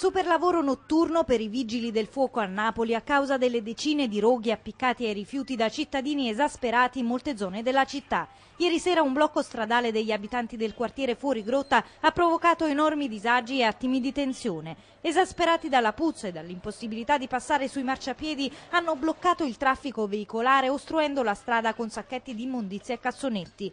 Super lavoro notturno per i vigili del fuoco a Napoli a causa delle decine di roghi appiccati ai rifiuti da cittadini esasperati in molte zone della città. Ieri sera un blocco stradale degli abitanti del quartiere Fuori Grotta ha provocato enormi disagi e attimi di tensione. Esasperati dalla puzza e dall'impossibilità di passare sui marciapiedi, hanno bloccato il traffico veicolare ostruendo la strada con sacchetti di immondizia e cassonetti.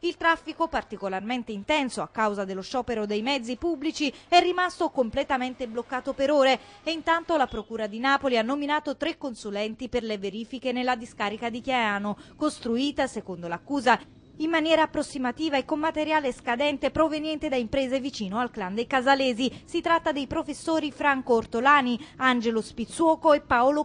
Il traffico, particolarmente intenso a causa dello sciopero dei mezzi pubblici, è rimasto completamente bloccato per ore e intanto la Procura di Napoli ha nominato tre consulenti per le verifiche nella discarica di Chiaiano, costruita, secondo l'accusa, in maniera approssimativa e con materiale scadente proveniente da imprese vicino al clan dei Casalesi. Si tratta dei professori Franco Ortolani, Angelo Spizzuoco e Paolo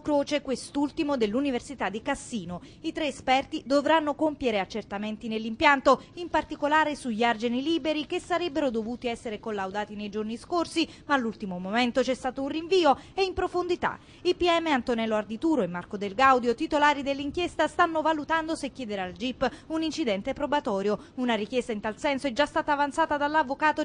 Croce, quest'ultimo dell'Università di Cassino. I tre esperti dovranno compiere accertamenti nell'impianto, in particolare sugli argini liberi che sarebbero dovuti essere collaudati nei giorni scorsi, ma all'ultimo momento c'è stato un rinvio e in profondità. I PM Antonello Ardituro e Marco Del Gaudio, titolari dell'inchiesta, stanno valutando se chiedere al GIP un incidente probatorio. Una richiesta in tal senso è già stata avanzata dall'avvocato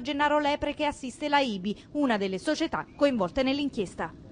Gennaro Lepre che assiste la IBI, una delle società coinvolte nell'inchiesta.